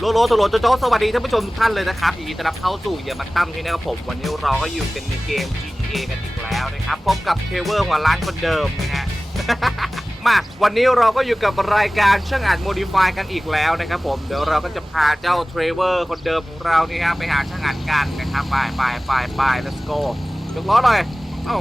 โลโลโตโลโจโจสวัสดีท่านผู้ชมทุกท่านเลยนะครับยินดีต้อนรับเข้าสู่อย่ามาตั้มที่นะครับผม วันนี้เราก็อยู่เป็นในเกม GTA กันอีกแล้วนะครับ พบกับเทเวอร์หัวร้านคนเดิมนะฮะ มาวันนี้เราก็อยู่กับรายการช่างอ่านโมดิฟายกันอีกแล้วนะครับผมเดี๋ยวเราก็จะพาเจ้าเทรเวอร์คนเดิมของเรานี่ฮะไปหาช่างอ่านกันนะครับไปไปไปไป let's go ยกล้อหน่อยอ๋อ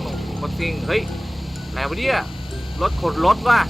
หนุ่มคนจริงเฮ้ยอะไรวะเนี่ยรถขนรถว่ะ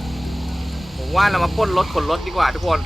ผมว่าเรามาปล้นรถขนรถดีกว่าทุกคน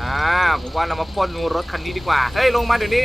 อ่าผมว่าเรามาปล้นรถคันนี้ดีกว่า เฮ้ยลงมาเดี๋ยวนี้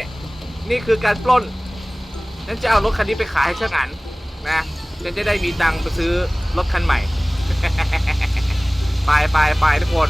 นี่คือการปล้นฉันจะเอารถคันนี้ไปขายให้ช่างอันนะฉันจะได้มีตังค์ไปซื้อรถคันใหม่ ไปไปไปทุกคน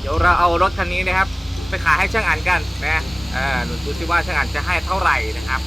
เดี๋ยวเราเอารถคันนี้นะครับ ไปขายให้ช่างอันกันนะอ่าดูดูสิว่าช่างอันจะให้เท่าไหร่นะครับ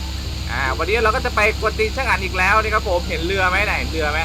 อ่าวันนี้เราก็จะไปกวนตีนช่างอันอีกแล้วนะครับผมเห็นเรือไหมไหนเห็นเรือไหม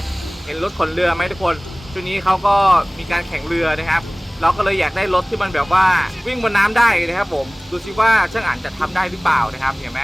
เห็นรถขนเรือไหมทุกคนช่วงนี้เขาก็มีการแข่งเรือนะครับ เราก็เลยอยากได้รถที่มันแบบว่าวิ่งบนน้ำได้นะครับผมดูสิว่าช่างอ่านจะทำได้หรือเปล่านะครับเห็นไหม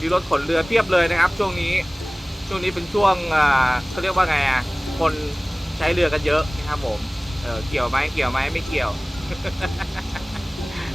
มีรถขนเรือเพียบเลยนะครับ ช่วงนี้ช่วงนี้เป็นช่วงเขาเรียกว่าไงอะคนใช้เรือกันเยอะนะครับผมเออเกี่ยวไหมเกี่ยวไหมไม่เกี่ยว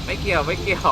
ไม่เกี่ยวไม่เกี่ยว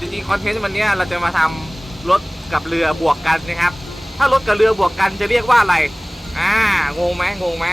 จริงๆคอนเทนต์วันนี้เราจะมาทำรถกับเรือบวกกันนะครับ ถ้ารถกับเรือบวกกันจะเรียกว่าอะไรอ่างงไหมงงไหม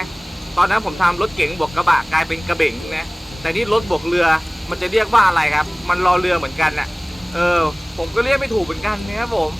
ตอนนั้นผมทำรถเก๋งบวกกระบะกลายเป็นกระเบ๋งนะ แต่นี่รถบวกเรือมันจะเรียกว่าอะไรครับ มันรอเรือเหมือนกันน่ะ เออ ผมก็เรียกไม่ถูกเหมือนกันนะครับผม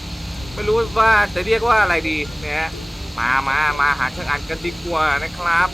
ไม่รู้ว่าจะเรียกว่าอะไรดีนะฮะมามามาหาช่างอันกันดีกว่านะครับ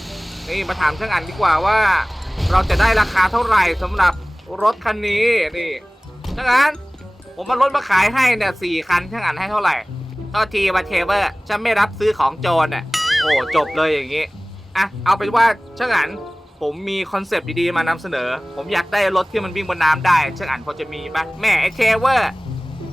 นี่มาถามช่างอันดีกว่าว่า เราจะได้ราคาเท่าไหร่สำหรับรถคันนี้นี่ช่างอันผมมารถมาขายให้เนี่ยสี่คันช่างอันให้เท่าไหร่โทษทีว่าเทเบอร์ฉันไม่รับซื้อของโจรอะโอ้จบเลยอย่างงี้อะเอาเป็นว่าช่างอัน ผมมีคอนเซปต์ดีๆมานำเสนอ ผมอยากได้รถที่มันวิ่งบนน้ำได้ช่างอันพอจะมีปะแม่ไอเทเวอร์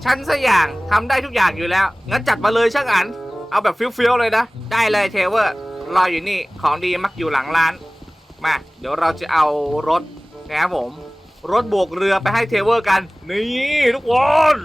ฉันสักอย่างทำได้ทุกอย่างอยู่แล้ว งั้นจัดมาเลยช่างอัน เอาแบบฟิลๆเลยนะ ได้เลยเทเวอร์ รออยู่นี่ของดีมักอยู่หลังร้าน มา เดี๋ยวเราจะเอารถนะครับผม รถบวกเรือไปให้เทเวอร์กัน นี่ทุกคน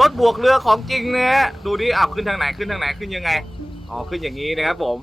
รถบวกเรือของจริงเนะฮะดูดิอ้าวขึ้นทางไหนขึ้นทางไหนขึ้นยังไง อ๋อขึ้นอย่างนี้นะครับผม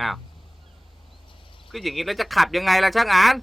อ้าว ขึ้นอย่างนี้แล้วจะขับยังไงล่ะช่างอาน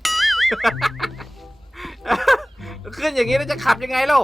ขึ้นอย่างนี้แล้วจะขับยังไงเล่า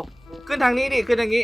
ขึ้นทางนี้ดิขึ้นทางนี้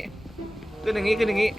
ขึ้นทางนี้ขึ้นทางนี้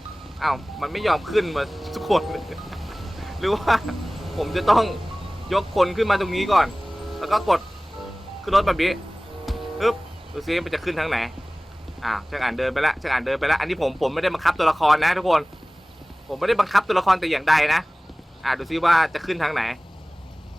อ้าวมันไม่ยอมขึ้นมาทุกคน หรือว่าผมจะต้องยกคนขึ้นมาตรงนี้ก่อน แล้วก็กดขึ้นรถแบบนี้ปึ๊บดูซิมันจะขึ้นทางไหนอ้าวช่างอ่านเดินไปละช่างอ่านเดินไปละอันนี้ผมผมไม่ได้บังคับตัวละครนะทุกคน ผมไม่ได้บังคับตัวละครแต่อย่างใดนะอ่าดูซิว่าจะขึ้นทางไหน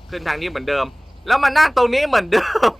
ขึ้นทางนี้เหมือนเดิม แล้วมานั่งตรงนี้เหมือนเดิม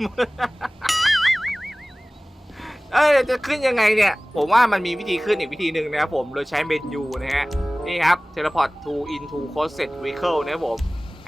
เอ้ยจะขึ้นยังไงเนี่ย ผมว่ามันมีวิธีขึ้นอีกวิธีหนึ่งนะครับผมโดยใช้เมนูนะฮะนี่ครับ teleport to into closed vehicle นะครับผม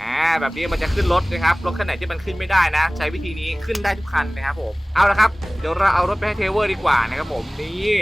อ่าแบบนี้มันจะขึ้นรถนะครับ รถคันไหนที่มันขึ้นไม่ได้นะ ใช้วิธีนี้ขึ้นได้ทุกคันนะครับผมเอาละครับเดี๋ยวเราเอารถไปให้เทเวอร์ดีกว่านะครับผมนี่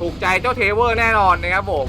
ถูกใจเจ้าเทเวอร์แน่นอนนะครับผม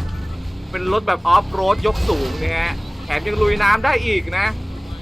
เป็นรถแบบออฟโรดยกสูงนะฮะแถมยังลุยน้ำได้อีกนะ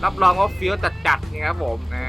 รับรองว่าเฟี้ยวจัดๆนะครับผมนะ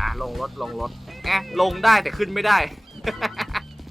อะลงรถลงรถแอะลงได้แต่ขึ้นไม่ได้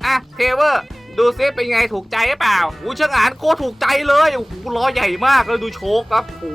อะเทเวอร์ ดูซิเป็นไงถูกใจหรือเปล่าอู้ช่างอ่านโคถูกใจเลยโอ้โหล้อใหญ่มากเลยดูโชคครับโอ้โห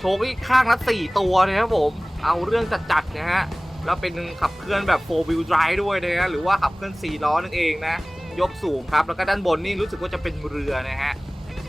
โชคนี่ข้างละสี่ตัวนะครับผม เอาเรื่องจัดๆนะฮะแล้วเป็นขับเคลื่อนแบบ4 wheel drive ด้วยนะฮะหรือว่าขับเคลื่อน4ล้อนั่นเองนะ ยกสูงครับ แล้วก็ด้านบนนี่รู้สึกว่าจะเป็นเรือนะฮะ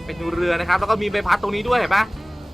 เป็นเรือนะครับ แล้วก็มีใบพัดตรงนี้ด้วยเห็นปะ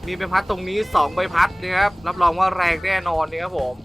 มีใบพัดตรงนี้2ใบพัดนะครับรับรองว่าแรงแน่นอนนะครับผม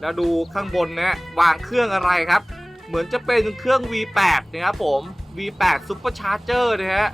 แล้วดูข้างบนนะวางเครื่องอะไรครับ เหมือนจะเป็นเครื่อง V8 นะครับผม V8 Super Charger นะฮะ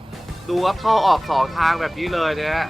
ดูครับท่อออกสองทางแบบนี้เลยนะฮะ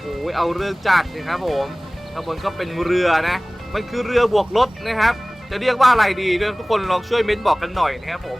โอ้ยเอาเรื่องจัดนะครับผมข้างบนก็เป็นเรือนะ มันคือเรือบวกรถนะครับ จะเรียกว่าอะไรดีด้วยทุกคนลองช่วยเม้นบอกกันหน่อยนะครับผม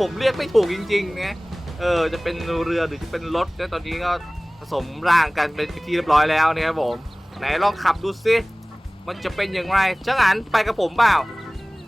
ผมเรียกไม่ถูกจริงๆนะเออจะเป็นเรือหรือจะเป็นรถแล้วตอนนี้ก็ ผสมร่างกันเป็นพิธีเรียบร้อยแล้วนะครับผม ไหนลองขับดูซิมันจะเป็นอย่างไรช่างอ่านไปกับผมเปล่า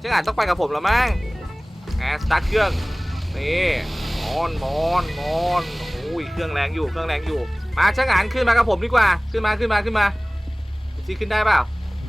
ช่างอ่านต้องไปกับผมแล้วมั้งแอสตาร์ทเครื่องนี่มอนมอนมอนโอ้ยเครื่องแรงอยู่เครื่องแรงอยู่มาช่างงานขึ้นมากับผมดีกว่าขึ้นมาขึ้นมาขึ้นมาดูสิขึ้นได้เปล่า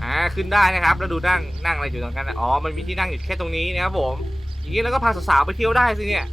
อ่าขึ้นได้นะครับแล้วดูนั่งนั่งอะไรอยู่ตรงนั้นอ๋อมันมีที่นั่งอยู่แค่ตรงนี้นะครับผมอย่างนี้แล้วก็พาสาวๆไปเที่ยวได้สิเนี่ย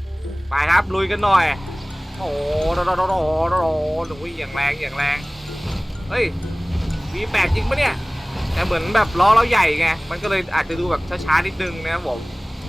ไปครับลุยกันหน่อย โอ้โหโดโดโดโดโดโดโอ้ยอย่างแรงอย่างแรง เฮ้ย V8 จริงปะเนี่ย แต่เหมือนแบบล้อเราใหญ่ไง มันก็เลยอาจจะดูแบบช้าๆนิดนึงนะครับผม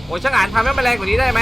โอ้ช่างอ่านทำให้มันแรงกว่านี้ได้ไหม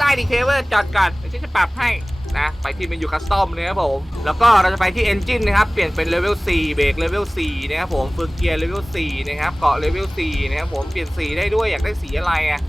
ได้ดิเคเวอร์จอดก่อนเดี๋ยวฉันจะปรับให้นะไปที่เมนูคัสตอมนะครับผม แล้วก็เราจะไปที่เอนจินนะครับ เปลี่ยนเป็นเลเวล4เบรกเลเวล4นะครับผมฝึกเกียร์เลเวล4นะครับเกาะเลเวล4นะครับผมเปลี่ยนสีได้ด้วยอยากได้สีอะไรอะ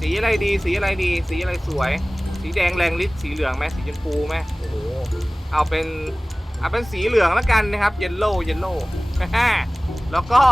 สีอะไรดีสีอะไรดี สีอะไรสวย สีแดงแรงฤทธิ์สีเหลืองไหมสีชมพูไหมโอ้โหเอาเป็นเอาเป็นสีเหลืองแล้วกันนะครับเยลโล่เยลโล่แล้วก็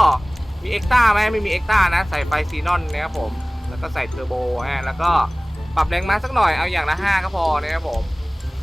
มีเอ็กต้าไหมไม่มีเอ็กต้านะ ใส่ไฟซีนอนนะครับผม แล้วก็ใส่เทอร์โบฮะแล้วก็ปรับแรงม้าสักหน่อยเอาอย่างละ5ก็พอนะครับผม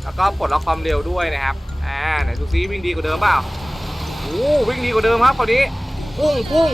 แล้วก็ปลดล็อกความเร็วด้วยนะครับอ่าไหนดูซิวิ่งดีกว่าเดิมเปล่าโอ้วิ่งดีกว่าเดิมครับคราวนี้พุ่งพุ่ง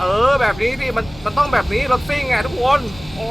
เออแบบนี้สิมันมันต้องแบบนี้รถซิ่งไงทุกคน โอ้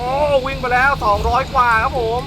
วิ่งไปแล้ว 200 กว่าครับผม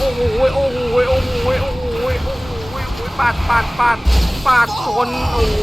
โอ้โหโอ้โหโอ้โหโอ้โหโอ้โหโอ้โหปาดปาดปาดปาดชนโอ้โห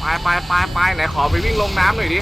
ไปไปไปไปไหนขอไปวิ่งลงน้ำหน่อยดิ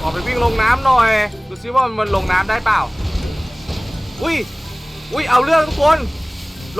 ขอไปวิ่งลงน้ำหน่อยดูซิว่ามันลงน้ำได้เปล่า อุ้ยอุ้ยเอาเรื่องทุกคน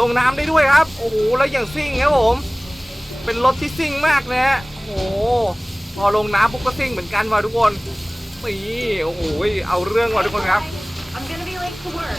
ลงน้ำได้ด้วยครับ โอ้โหแล้วอย่างซิ่งครับผม เป็นรถที่ซิ่งมากนะฮะโอ้โหพอลงน้ำปุ๊บก็ซิ่งเหมือนกันว่ะทุกคนนี่โอ้โหเอาเรื่องว่ะทุกคนครับ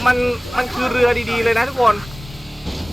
มันมันคือเรือดีๆเลยนะทุกคน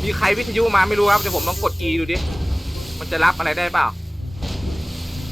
มีใครวิทยุมาไม่รู้ครับเดี๋ยวผมลองกด E ดูดิ มันจะรับอะไรได้เปล่า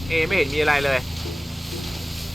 เอไม่เห็นมีอะไรเลย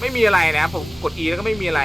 ไม่มีอะไรนะครับผมกด E แล้วก็ไม่มีอะไร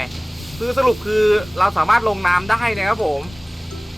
คือสรุปคือเราสามารถลงน้ำได้นะครับผม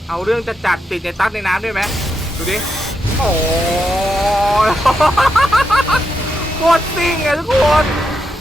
เอาเรื่องจะจัดติดในตัดในน้ำด้วยไหมดูดิ โอ้โคตรซิ่งอะทุกคน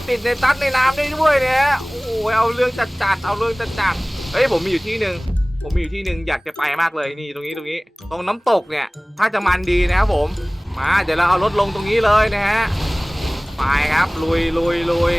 ติดในตัดในน้ำได้ด้วยเนี่ยโอ้ยเอาเรื่องจัดจัดเอาเรื่องจัดจัด เฮ้ยผมมีอยู่ที่หนึ่งผมมีอยู่ที่หนึ่งอยากจะไปมากเลยนี่ตรงนี้ตรงนี้ ตรงน้ำตกเนี่ย ถ้าจะมันดีนะครับผม มาเดี๋ยวเราเอารถลงตรงนี้เลยนะฮะไปครับลุยลุยลุย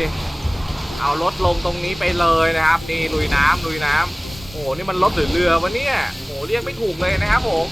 เอารถลงตรงนี้ไปเลยนะครับ นี่ลุยน้ำลุยน้ำโอ้โหนี่มันรถหรือเรือวะเนี่ยโอ้โหเรียกไม่ถูกเลยนะครับผม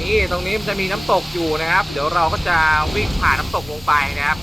นี่ตรงนี้มันจะมีน้ำตกอยู่นะครับ เดี๋ยวเราก็จะวิ่งผ่านน้ำตกลงไปนะครับ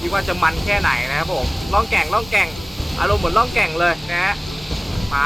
คิดว่าจะมันแค่ไหนนะครับผมล่องแก่งล่องแก่งอารมณ์เหมือนล่องแก่งเลยนะฮะ ไป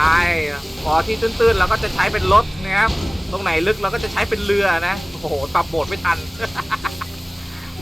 พอที่ตื้นๆเราก็จะใช้เป็นรถนะครับ ตรงไหนลึกเราก็จะใช้เป็นเรือนะ โอ้โหปรับโหมดไม่ทัน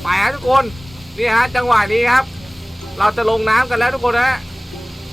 ไปฮะทุกคน นี่ฮะ จังหวะนี้ครับ เราจะลงน้ำกันแล้วทุกคนนะ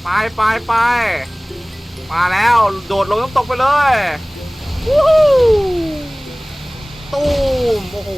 ไปไปไปมาแล้วโดดลงน้ำตกไปเลยวู้ฮู้ตูมโอ้โห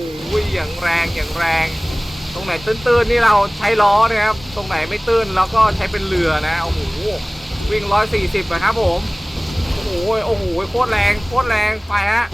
อย่างแรงอย่างแรง ตรงไหนตื้นๆนี่เราใช้ล้อนะครับ ตรงไหนไม่ตื้นเราก็ใช้เป็นเรือนะ โอ้โห วิ่งร้อยสี่สิบนะครับผม โอ้โห โอ้โห โคตรแรง โคตรแรง ไปฮะ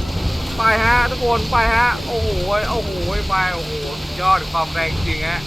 ไปฮะทุกคน ไปฮะ โอ้โห โอ้โห ไป โอ้โห ยอดความแรงจริงฮะ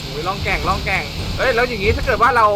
โอ้ยล่องแก่งล่องแก่งเอ้ย แล้วอย่างนี้ถ้าเกิดว่าเรา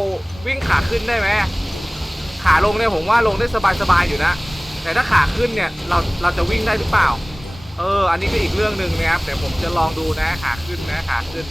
วิ่งขาขึ้นได้ไหมขาลงเนี่ยผมว่าลงได้สบายๆอยู่นะ แต่ถ้าขาขึ้นเนี่ย เรา เราจะวิ่งได้หรือเปล่า เออ อันนี้ก็อีกเรื่องหนึ่งนะครับ เดี๋ยวผมจะลองดูนะ ขาขึ้นนะ ขาขึ้น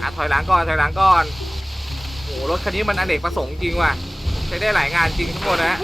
อะถอยหลังก่อน ถอยหลังก่อนโอ้โหรถคันนี้มันอเนกประสงค์จริงว่ะ ใช้ได้หลายงานจริงทุกคนนะ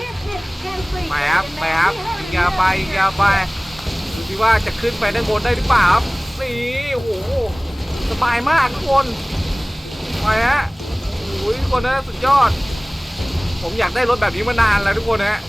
ไปครับไปครับยิงยาวไปยิงยาวไปดูสิว่าจะขึ้นไปด้านบนได้หรือเปล่าครับนี่โอ้โหสบายมากทุกคนไปฮะโอ้ยทุกคนนะสุดยอด ผมอยากได้รถแบบนี้มานานแล้วทุกคนนะ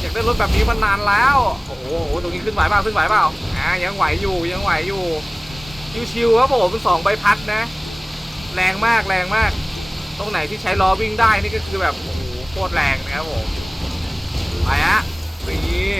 อยากได้รถแบบนี้มานานแล้วโอ้โหตรงนี้ขึ้นไหวเปล่าขึ้นไหวเปล่าอ่ายังไหวอยู่ยังไหวอยู่ชิวๆครับผมสองใบพัดนะ แรงมากแรงมาก ตรงไหนที่ใช้ล้อวิ่งได้นี่ก็คือแบบโอ้โห โคตรแรงนะครับผมไปฮะนี่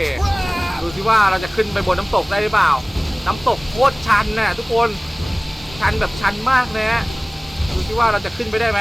ดูสิว่าเราจะขึ้นไปบนน้ำตกได้หรือเปล่า น้ำตกโคตรชันน่ะทุกคนชันแบบชันมากนะฮะดูสิว่าเราจะขึ้นไปได้ไหม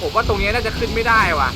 ผมว่าตรงนี้น่าจะขึ้นไม่ได้ว่ะ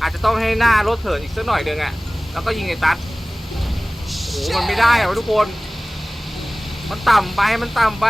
อาจจะต้องให้หน้ารถเถินอีกสักหน่อยเดืองอะแล้วก็ยิงไอ้ตัดโอ้โหมันไม่ได้อะทุกคน มันต่ำไปมันต่ำไป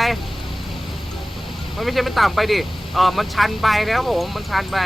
มันไม่ใช่มันต่ำไปดิเออมันชันไปนะครับผมมันชันไป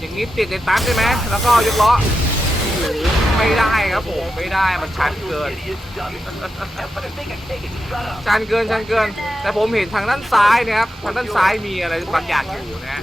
อย่างนี้ติดในตัดได้ไหมแล้วก็ยกล้อโอ้โหไม่ได้ครับผมไม่ได้มันชันเกิน ชันเกินชันเกิน แต่ผมเห็นทางด้านซ้ายนะครับทางด้านซ้ายมีอะไรบางอย่างอยู่นะ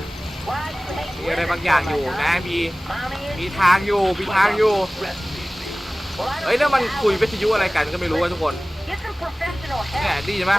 มีอะไรบางอย่างอยู่นะมีมีทางอยู่มีทางอยู่เฮ้ยแล้วมันคุยวิทยุอะไรกันก็ไม่รู้ทุกคนเนี่ยดีใช่ไหม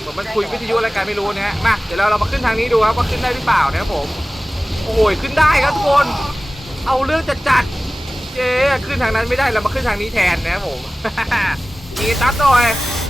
เหมือนมันคุยวิทยุอะไรกันไม่รู้นะฮะมาเดี๋ยวเราเรามาขึ้นทางนี้ดูครับว่าขึ้นได้หรือเปล่านะครับผม โอ้ยขึ้นได้ครับทุกคน เอาเรื่องจัดจัดๆเจ๊ขึ้นทางนั้นไม่ได้เรามาขึ้นทางนี้แทนนะครับผม มีตัดหน่อย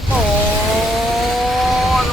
โอ้โห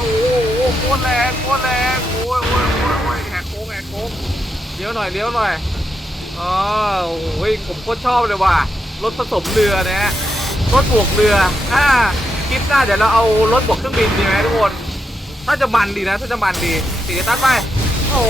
โคตรแรงโคตรแรงโอ้ยโอ้ยโอ้ยโอ้ยแหกโค้งแหกโค้งเลี้ยวหน่อยเลี้ยวหน่อยอ๋อโอ้ยผมโคตรชอบเลยว่ะรถผสมเรือนะฮะรถบวกเรืออ่าคลิปหน้าเดี๋ยวเราเอารถบวกเครื่องบินดีไหมทุกคนถ้าจะมันดีนะถ้าจะมันดีตีตัดไปโอ้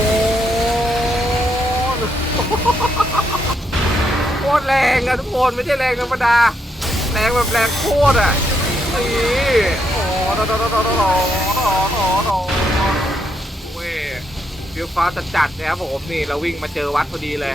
โคตรแรงอะทุกคนไม่ใช่แรงธรรมดา แรงแบบแรงโคตรอะนี่โอ้โหโอ้โหโอ้โหโอ้โหเว้ยฟิวฟ้าจัดจัดนะครับผมนี่เราวิ่งมาเจอวัดพอดีเลย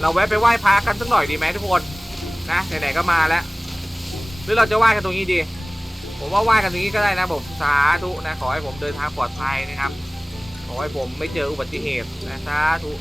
เราแวะไปไหว้พระกันสักหน่อยดีไหมทุกคนนะไหนๆก็มาแล้ว หรือเราจะไหว้กันตรงนี้ดี ผมว่าไหว้กันตรงนี้ก็ได้นะผมสาธุนะขอให้ผมเดินทางปลอดภัยนะครับขอให้ผมไม่เจออุบัติเหตุนะสาธุ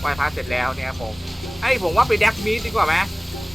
ไหว้พระเสร็จแล้วเนี่ยครับผมไอ้ผมว่าไปแดกมีดดีกว่าไหม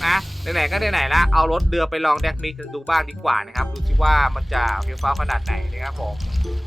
นะไหนๆก็ไหนๆละเอารถเรือไปลองแดกมิกดูบ้างดีกว่านะครับดูสิว่ามันจะเฟี้ยวฟ้าวขนาดไหนนะครับผม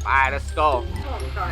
ไป let's go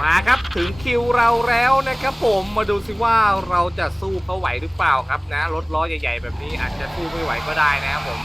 มาครับถึงคิวเราแล้วนะครับผมมาดูสิว่าเราจะสู้เขาไหวหรือเปล่าครับนะรถล้อใหญ่ๆ แบบนี้อาจจะสู้ไม่ไหวก็ได้นะครับผม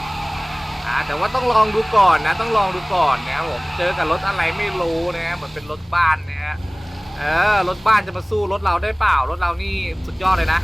อ่าแต่ว่าต้องลองดูก่อนนะต้องลองดูก่อนนะครับผมเจอกับรถอะไรไม่รู้นะฮะเหมือนเป็นรถบ้านนะฮะ เออรถบ้านจะมาสู้รถเราได้เปล่ารถเรานี่สุดยอดเลยนะ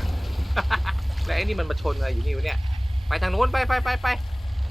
และไอ้นี่มันมาชนอะไรอยู่นี่วะเนี่ย ไปทางนู้นไปไปไปไป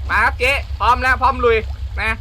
มาครับเจ๊พร้อมแล้วพร้อมลุยนะ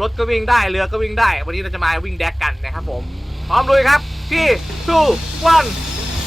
รถก็วิ่งได้เรือก็วิ่งได้ วันนี้เราจะมาวิ่งแดกกันนะครับผม พร้อมลุยครับพี่ทูวัน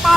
ไป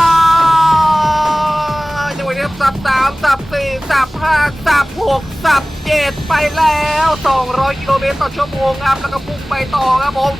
จังหวะนี้สับสามสับสี่สับห้าสับหกสับเจ็ดไปแล้ว 200 กิโลเมตรต่อชั่วโมงครับ แล้วก็พุ่งไปต่อครับผม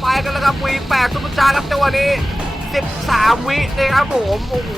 ไปกันแล้วครับวีแปดซุปเปอร์ชาร์ครับจังหวะนี้ 13 วินะครับผมโอ้โห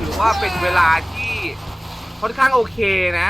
ถือว่าเป็นเวลาที่ค่อนข้างโอเคนะ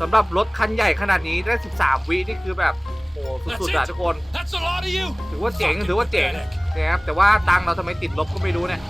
สำหรับรถคันใหญ่ขนาดนี้ได้ 13 วินี่คือแบบโอ้สุดๆอะทุกคน That's a lot of you. ถือว่าเจ๋งถือว่าเจ๋งนะครับแต่ว่าตังค์เราทำไมติดลบก็ไม่รู้เนี่ย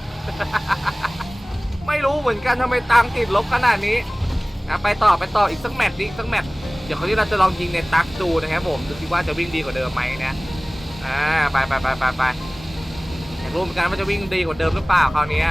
ไม่รู้เหมือนกันทำไมตังค์ติดลบขนาดนี้นะไปต่อไปต่ออีกสักแมตช์ดิอีกสักแมตช์เดี๋ยวคราวนี้เราจะลองยิงในตักดูนะครับผมดูสิว่าจะวิ่งดีกว่าเดิมไหมนะ อ่าไปไปไปไปไปอยากรู้เหมือนกันว่าจะวิ่งดีกว่าเดิมหรือเปล่าคราวนี้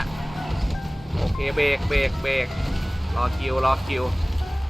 โอเคเบรกเบรกเบรกรอคิวรอคิว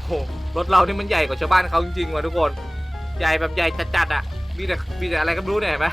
โอ้รถเรานี่มันใหญ่กว่าชาวบ้านเขาจริงๆว่ะทุกคนใหญ่แบบใหญ่จัดๆอะมีแต่มีแต่อะไรก็รู้เนี่ยเห็นไหม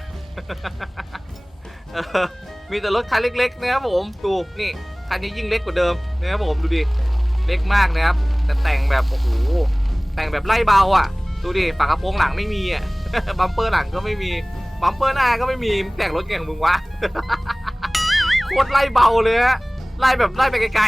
มีแต่รถคันเล็กๆนะครับผมดูนี่คันนี้ยิ่งเล็กกว่าเดิมนะครับผมดูดิเล็กมากนะครับแต่แต่งแบบโอ้โหแต่งแบบไล่เบาอะ ดูดิฝากระโปรงหลังไม่มีอะบัมเปอร์หลังก็ไม่มี บัมเปอร์หน้าก็ไม่มีแต่งรถเก่งมึงวะ โคตรไล่เบาเลยฮะ ไล่แบบไล่ไปไกล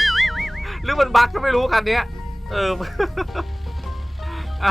ๆ หรือมันบั๊กก็ไม่รู้คันนี้เอออ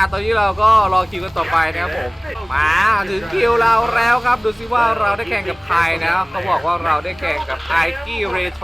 ะตอนนี้เราก็รอคิวกันต่อไปนะครับผม มาถึงคิวเราแล้วครับ ดูซิว่าเราได้แข่งกับใครนะเขาบอกว่าเราได้แข่งกับไอกี้เรโท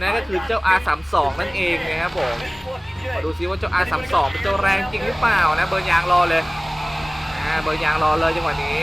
นั่นก็คือเจ้า R32 นั่นเองนะครับผม มาดูซิว่าเจ้า R32 เป็นเจ้าแรงจริงหรือเปล่านะ เบอร์ยางรอเลย เบอร์ยางรอเลยจังหวะนี้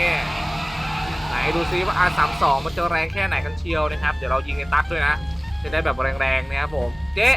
ไหนดูซิว่า R32 มันจะแรงแค่ไหนกันเชียวนะครับ เดี๋ยวเรายิงในตักด้วยนะ จะได้แบบแรงๆนะครับผม เจ๊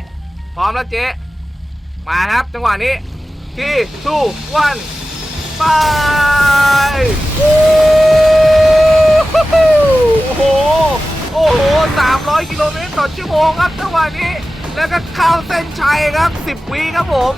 พร้อมแล้วเจ๊มาครับจังหวะนี้ที่ทูวันไปโอ้โห โอ้โหสามร้อยกิโลเมตรต่อชั่วโมงครับจังหวะนี้ แล้วก็เข้าเส้นชัยครับสิบวิครับผม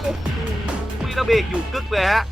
วิระเบรกอยู่กึกเลยฮะ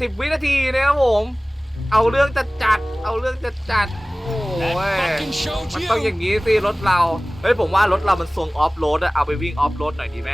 สิบวินาทีนะครับผม เอาเรื่องจัดจัดๆเอาเรื่องจัดจัดๆโอ้ย That fucking showed มัน you. ต้องอย่างนี้สิรถเรา เฮ้ยผมว่ารถเรามันทรงออฟโรดอะเอาไปวิ่งออฟโรดหน่อยดีไหม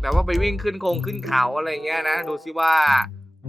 แบบว่าไปวิ่งขึ้นโคงขึ้นเขาอะไรเงี้ยนะ ดูซิว่า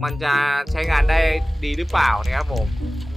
มันจะใช้งานได้ดีหรือเปล่านะครับผม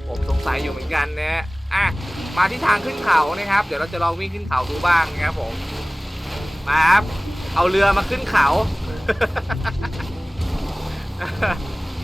ผมสงสัยอยู่เหมือนกันนะอะ มาที่ทางขึ้นเขานะครับ เดี๋ยวเราจะลองวิ่งขึ้นเขาดูบ้างนะครับผม มาครับ เอาเรือมาขึ้นเขา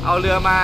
เอาเรือมา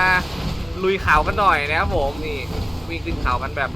ลุยเขากันหน่อยนะครับผมนี่วิ่งขึ้นเขากันแบบ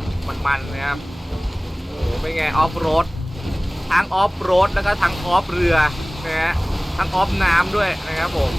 มันๆนะครับโอ้โหเป็นไงออฟโรดทั้งออฟโรดแล้วก็ทั้งออฟเรือนะฮะทั้งออฟน้ำด้วยนะครับผม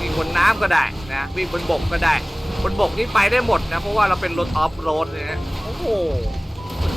วิ่งบนน้ำก็ได้นะวิ่งบนบกก็ได้ บนบกนี่ไปได้หมดนะเพราะว่าเราเป็นรถออฟโรดนะฮะโอ้โห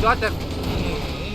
ยอดจะ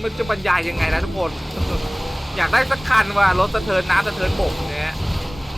มันจะบรรยายยังไงนะทุกคน อยากได้สักคันว่ารถสะเทินน้ำสะเทินบกนะฮะ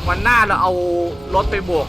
วันหน้าเราเอารถไปบวก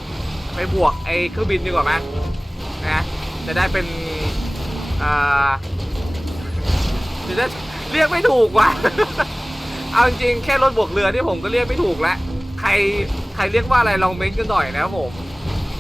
ไปบวกไอ้เครื่องบินดีกว่าไหมนะจะได้เป็นอ่าเดี๋ยวจะเรียกไม่ถูกว่ะ เอาจริงแค่รถบวกเรือที่ผมก็เรียกไม่ถูกแล้วใครใครเรียกว่าอะไรลองเม้นต์กันหน่อยนะครับผม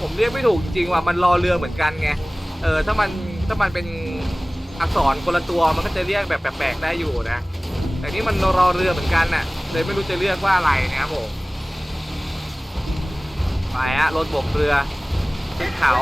ผผมเรียกไม่ถูกจริงๆว่ามันรอเรือเหมือนกันไงเออถ้ามันถ้ามันเป็นอักษรคนละตัวมันก็จะเรียกแบบแปลกๆได้อยู่นะ แต่นี่มันรอเรือเหมือนกันน่ะเลยไม่รู้จะเรียกว่าอะไรนะครับผม ไปฮะรถบกเรือขึ้นเขา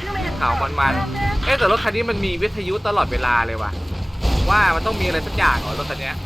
Two minutes. เขามันๆเอ๊ะแต่รถคันนี้มันมีวิทยุตลอดเวลาเลยว่ะว่ามันต้องมีอะไรสักอย่างเหรอรถคันเนี้ย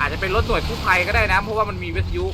อาจจะเป็นรถหน่วยกู้ภัยก็ได้นะ เพราะว่ามันมีวิทยุ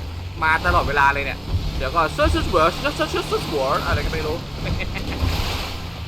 มาตลอดเวลาเลยเนี่ยเดี๋ยวก็ซอร์ชูเวิร์ดเซอร์ชูเวิร์ดอะไรก็ไม่รู้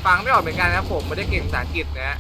ฟังไม่ออกเหมือนกันนะผมไม่ได้เก่งภาษาอังกฤษนะฮะ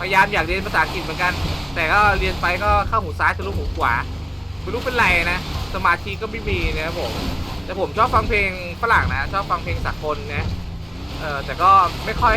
พยายามอยากเรียนภาษาอังกฤษเหมือนกัน แต่ก็เรียนไปก็เข้าหูซ้ายทะลุหูขวาไม่รู้เป็นไรนะ สมาธิก็ไม่มีนะครับผม แต่ผมชอบฟังเพลงฝรั่งนะ ชอบฟังเพลงสากลนะเออแต่ก็ไม่ค่อย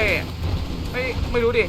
ไม่ไม่รู้ดิ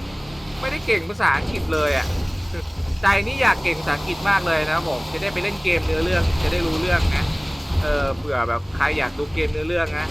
ไม่ได้เก่งภาษาอังกฤษเลยอะ่ะใจนี่อยากเก่งภาษาอังกฤษมากเลยนะครับผมจะได้ไปเล่นเกมเนื้อเรื่องจะได้รู้เรื่องนะเออเผื่อแบบใครอยากดูเกมเนื้อเรื่องนะ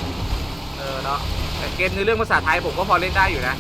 เออเนาะแต่เกมเนื้อเรื่องภาษาไทยผมก็พอเล่นได้อยู่นะ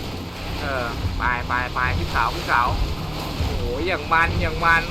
เออไปไปไปขึ้นเขาขึ้นเขาโอ้โหอย่างมันอย่างมัน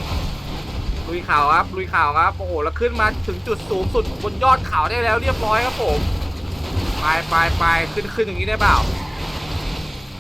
ลุยเขาครับลุยเขาครับโอ้โหแล้วขึ้นมาถึงจุดสูงสุดบนยอดเขาได้แล้วเรียบร้อยครับผมไปไปไปขึ้นขึ้นอย่างนี้ได้เปล่า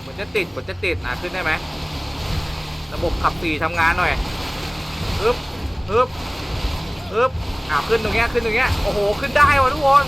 เหมือนจะติดเหมือนจะติดอะขึ้นได้ไหมระบบขับสี่ทำงานหน่อยฮึบฮึบฮึบอ่าขึ้นตรงเนี้ยขึ้นตรงเนี้ยโอ้โหขึ้นได้วะทุกคน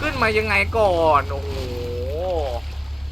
ขึ้นมายังไงก่อนโอ้โห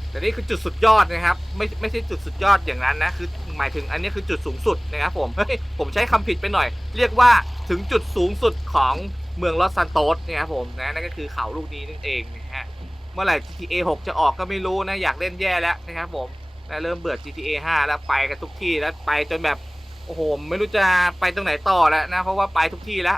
แต่นี่คือจุดสุดยอดนะครับ ไม่ไม่ใช่จุดสุดยอดอย่างนั้นนะคือ หมายถึงอันนี้คือจุดสูงสุดนะครับผมเฮ้ยผมใช้คำผิดไปหน่อย เรียกว่าถึงจุดสูงสุดของเมืองลอสซันโตสนี่ยครับผมนะนั่นก็คือเขาลูกนี้นั่นเองนะฮะเมื่อไหร่ GTA 6 จะออกก็ไม่รู้นะอยากเล่นแย่แล้วนะครับผมนะเริ่มเบื่อ GTA 5 แล้วไปกันทุกที่แล้วไปจนแบบโอ้โหไม่รู้จะไปตรงไหนต่อแล้วนะ เพราะว่าไปทุกที่แล้ว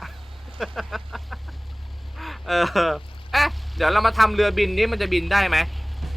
เออเอ๊ะเดี๋ยวเรามาทำเรือบินนี้มันจะบินได้ไหม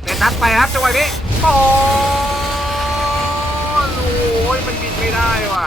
ในตัดไปครับจังหวะนี้โอ้ โหมันบินไม่ได้ว่ะ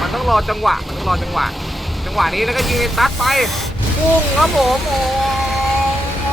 มันต้องรอจังหวะ มันต้องรอจังหวะ จังหวะนี้แล้วก็ยิงตัดไปพุ่งครับผมโอ้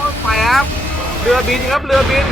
ยไปครับ เรือบินครับ เรือบิน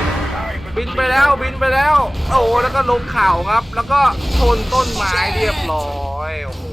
บินไปแล้ว บินไปแล้ว โอ้แล้วก็ลงเข่าครับ แล้วก็ชนต้นไม้เรียบร้อย โอ้โห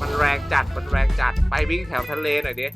มันแรงจัด มันแรงจัด ไปวิ่งแถวทะเลหน่อยดิ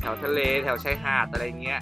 แถวทะเล แถวชายหาดอะไรเงี้ย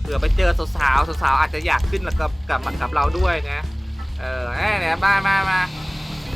เผื่อไปเจอสาวๆ สาวๆ อาจจะอยากขึ้นแล้วกับกับกับเราด้วยนะ เออแหมเนี่ยมามามา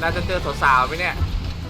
เราจะเจอสาวๆไหมเนี่ย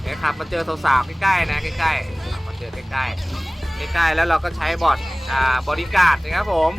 เนี่ยครับมาเจอสาวๆใกล้ๆนะใกล้ๆมาเจอใกล้ๆใกล้ๆแล้วเราก็ใช้บอร์ดอ่าบริการดนะครับผม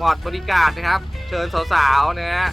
บอดบริการนะครับ เชิญสาวๆนะฮะ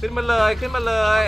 ขึ้นมาเลยขึ้นมาเลย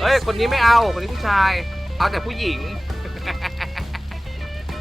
เฮ้ยคนนี้ไม่เอาคนนี้ผู้ชาย เอาแต่ผู้หญิง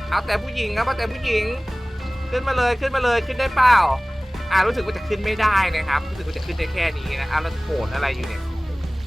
เอาแต่ผู้หญิงครับเอาแต่ผู้หญิง ขึ้นมาเลยขึ้นมาเลยขึ้นได้เปล่าอ่ารู้สึกว่าจะขึ้นไม่ได้นะครับ รู้สึกว่าจะขึ้นได้แค่นี้นะอ่าแล้วโผล่อะไรอยู่เนี่ย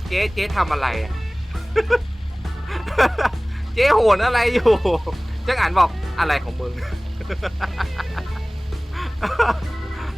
เจ๊เจ๊ทำอะไรอะ เจ๊โหนอะไรอยู่จังอ่านบอกอะไรของมึง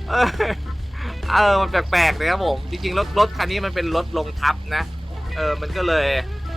เออเออมันแปลกๆเลยครับผม จริงๆรถรถคันนี้มันเป็นรถลงทับนะ เออ มันก็เลย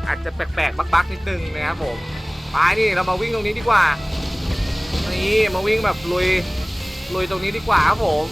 อาจจะแปลกๆบักๆนิดนึงนะครับผมไปนี่เรามาวิ่งตรงนี้ดีกว่า นี่มาวิ่งแบบลุยลุยตรงนี้ดีกว่าครับผม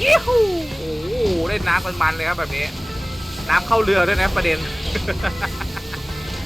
ยี่หูโอ้โหเล่นน้ำมันๆเลยครับแบบนี้ น้ำเข้าเรือด้วยนะประเด็น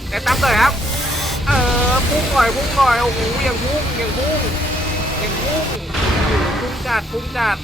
แต่ตั้มเลยครับ เออพุ่งหน่อยพุ่งหน่อยโอ้โหยังพุ่งยังพุ่งยังพุ่งอ้โหพุ่งจัดพุ่งจัด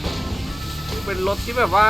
เป็นรถที่แบบว่า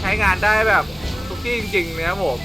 ใช้งานได้แบบทุกที่จริงๆนะครับผม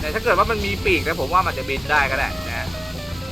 แต่ถ้าเกิดว่ามันมีปีกนะผมว่ามันจะบินได้ก็ได้นะ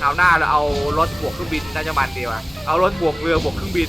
คราวหน้าเราเอารถบวกเครื่องบินน่าจะมันดีว่ะเอารถบวกเรือบวกเครื่องบิน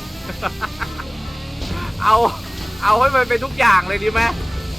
เอาเอาให้มันเป็นทุกอย่างเลยดีไหม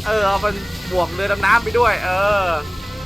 เออเอามัน บวกเรือดำน้ำไปด้วย เออ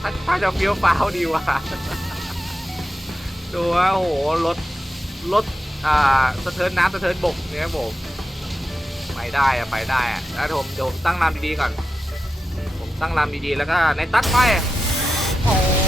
ถ้าถ้าจะเฟี้ยวฟ้าวดีว่ะดูว่าโอ้โหรถรถอ่าสะเทินน้ำสะเทินบกเนี่ยผมไปได้อะไปได้อะแล้วผมเดี๋ยวผมตั้งลำดีๆก่อน ผมตั้งลำดีๆแล้วก็ในตัดไปโอ้โห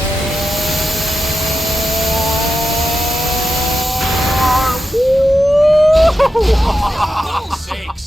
sakes.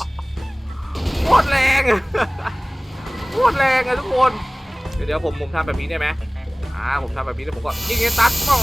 โคตรแรง โคตรแรงอะทุกคน เดี๋ยวเดี๋ยวผมผมทำแบบนี้ได้ไหมอ่าผมทำแบบนี้แล้วผมก็ยิงไอ้ตัดก่อน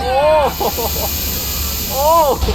โอ้โหโอ้โห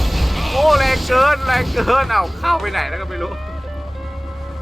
โอ้แรงเกินแรงเกินเอาเข้าไปไหนแล้วก็ไม่รู้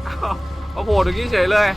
เอาเอาโผล่ตรงนี้เฉยเลย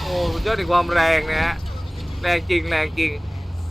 โอ้สุดยอดในความแรงนะฮะแรงจริงแรงจริง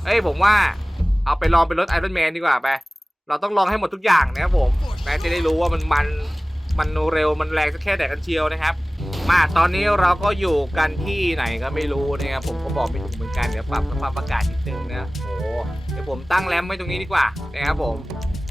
เอ้ยผมว่าเอาไปลองเป็นรถไอรอนแมนดีกว่าไป เราต้องลองให้หมดทุกอย่างนะครับผมแม้จะได้รู้ว่ามันมัน มันเร็วมันแรงสักแค่ไหนกันเชียวนะครับ มาตอนนี้เราก็อยู่กันที่ไหนก็ไม่รู้นะครับผมก็บอกไม่ถูกเหมือนกันเดี๋ยวปรับสภาพอากาศนิดนึงนะโอ้เดี๋ยวผมตั้งแรมไว้ตรงนี้ดีกว่านะครับผม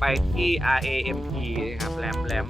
ไปที่ R A M P นะครับแรมแรม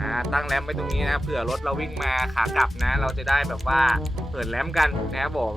อ่าตั้งแรมไว้ตรงนี้นะเผื่อรถเราวิ่งมาขากลับนะ เราจะได้แบบว่าเปิดแรมกันนะครับผม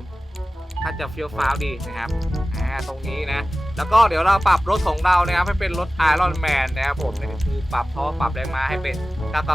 ถ้าจะเฟี้ยวฟ้าวดีนะครับอ่าตรงนี้นะ แล้วก็เดี๋ยวเราปรับรถของเรานะครับให้เป็นรถไอรอนแมนนะครับผมนี่คือปรับเพราะว่าปรับแรงม้าให้เป็น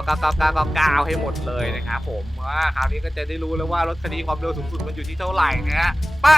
99999ให้หมดเลยนะครับผมว่าคราวนี้ก็จะได้รู้แล้วว่ารถคันนี้ความเร็วสูงสุดมันอยู่ที่เท่าไหร่นะฮะไป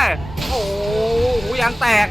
โอ้โหยางแตก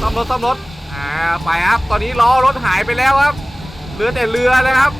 ซ่อมรถซ่อมรถอ่าไปครับ ตอนนี้ล้อรถหายไปแล้วครับเหลือแต่เรือนะครับ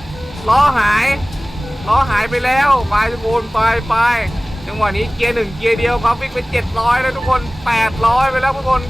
ล้อหายล้อหายไปแล้วไปทุกคนไปไป จังหวะนี้เกียร์หนึ่งเกียร์เดียวครับวิ่งไป 700 แล้วทุกคน 800 ไปแล้วทุกคน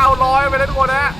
900 ไปแล้วทุกคนนะ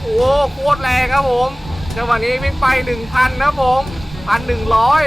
โอ้โหโคตรแรงครับผมจังหวะนี้วิ่งไป 1,000นะครับผมพันหนึ่งร้อย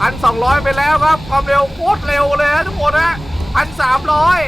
พันสองร้อยไปแล้วครับ ความเร็วโคตรเร็วเลยนะทุกคนนะพันสามร้อย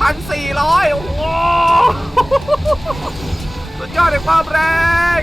พันสี่ร้อยโอ้โหสุดยอดในความแรง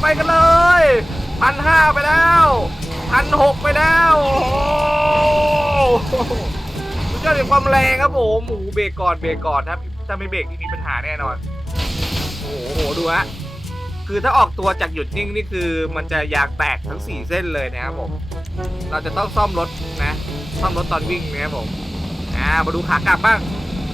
ไปกันเลยพันห้าไปแล้วพันหกไปแล้วโอ้ ยอดในความแรงครับผมโอ้โหเบรกก่อนเบรกก่อนถ้าถ้าไม่เบรกนี่มีปัญหาแน่นอนโอ้โหโอ้โหดูฮะคือถ้าออกตัวจากหยุดนิ่งนี่คือมันจะยางแตกทั้ง 4 เส้นเลยนะครับผม เราจะต้องซ่อมรถนะ ซ่อมรถตอนวิ่งนะครับผมอ่ามาดูขากลับบ้าง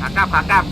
ขากลับขากลับ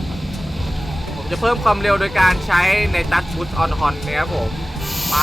ผมจะเพิ่มความเร็วโดยการใช้ในตัดบูทออนฮอนนะครับผมไป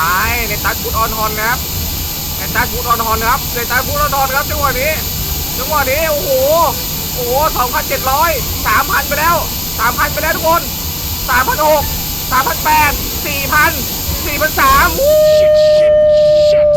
ในตัดบูทออนฮอนนะครับในตัดบูทออนฮอนครับในตัดบูทออนฮอนครับจังหวะนี้ จังหวะนี้โอ้โหโอ้โหสองพันเจ็ดร้อยสามพันไปแล้วสามพันไปแล้วทุกคนสามพันหกสามพันแปดสี่พันสี่พันสามวู้ Shit, shit.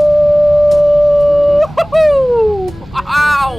อ้าว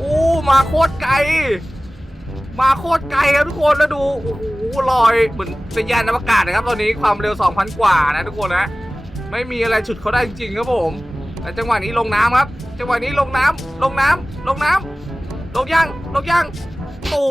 อู้มาโคตรไกล มาโคตรไกลครับทุกคนแล้วดูโอ้โหลอยเหมือนเป็นยานอวกาศนะครับตอนนี้ความเร็ว 2,000 กว่านะทุกคนนะ ไม่มีอะไรฉุดเขาได้จริงๆครับผม แต่จังหวะนี้ลงน้ำครับ จังหวะนี้ลงน้ำลงน้ำลงน้ำลงยังลงยังตู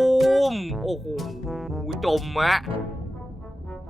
มโอ้โหจมฮะ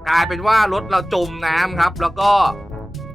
กลายเป็นว่ารถเราจมน้ำครับ แล้วก็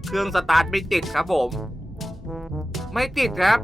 เครื่องสตาร์ทไม่ติดครับผม ไม่ติดครับ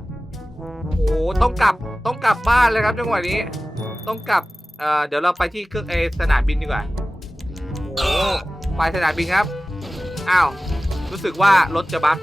โอ้โหต้องกลับต้องกลับบ้านเลยครับ จังหวะนี้ ต้องกลับเอ่อเดี๋ยวเราไปที่เครื่องเอสนามบินดีกว่าโอ้ไปสนามบินครับอ้าวรู้สึกว่ารถจะบั๊ก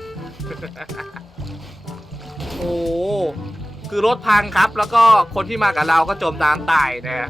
โอ้คือรถพังครับ แล้วก็คนที่มากับเราก็จมน้ำตายนะฮะ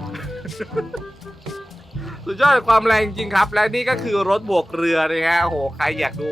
สุดยอดความแรงจริงครับ และนี่ก็คือรถบวกเรือนะฮะโอ้โหใครอยากดู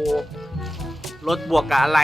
รถบวกกับอะไร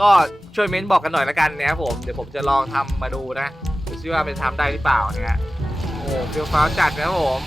ก็ช่วยเม้นบอกกันหน่อยละกันนะครับผมเดี๋ยวผมจะลองทำมาดูนะดูซิว่าเป็นทำได้หรือเปล่านะฮะโอ้เฟียวฟ้าวจัดนะครับผม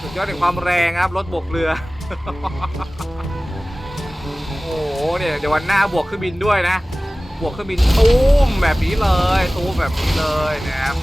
สุดยอดในความแรงครับ รถบวกเรือ หเนี่ยเดี๋ยววันหน้าบวกเครื่องบินด้วยนะ บวกเครื่องบินตูมแบบนี้เลยตูมแบบนี้เลยนะครับ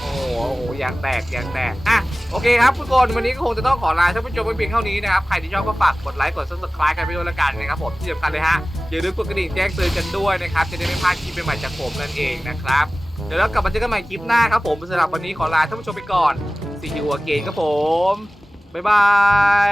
โอ้โหโอ้โหยางแตกยางแตกอะโอเคครับทุกคนวันนี้ก็คงจะต้องขอลาท่านผู้ชมไปเพียงเท่านี้นะครับใครที่ชอบก็ฝากกดไลค์กด subscribe กันไปด้วยละกันนะครับผมที่สำคัญเลยฮะอย่าลืมกดกระดิ่งแจ้งเตือนกันด้วยนะครับจะได้ไม่พลาดคลิปใหม่ๆจากผมนั่นเองนะครับเดี๋ยวเรากลับมาเจอกันใหม่คลิปหน้าครับผมสำหรับวันนี้ขอลาท่านผู้ชมไปก่อนสีฮิวเกนครับผมบ๊ายบาย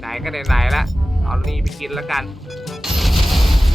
ไหนๆก็ไหนๆละ เอานี่ไปกินแล้วกัน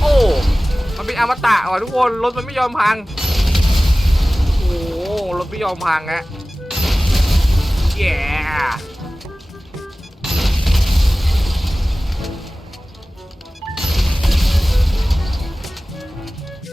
โอ้ มันเป็นอมตะว่ะทุกคนรถมันไม่ยอมพัง โอ้รถไม่ยอมพังฮะแย่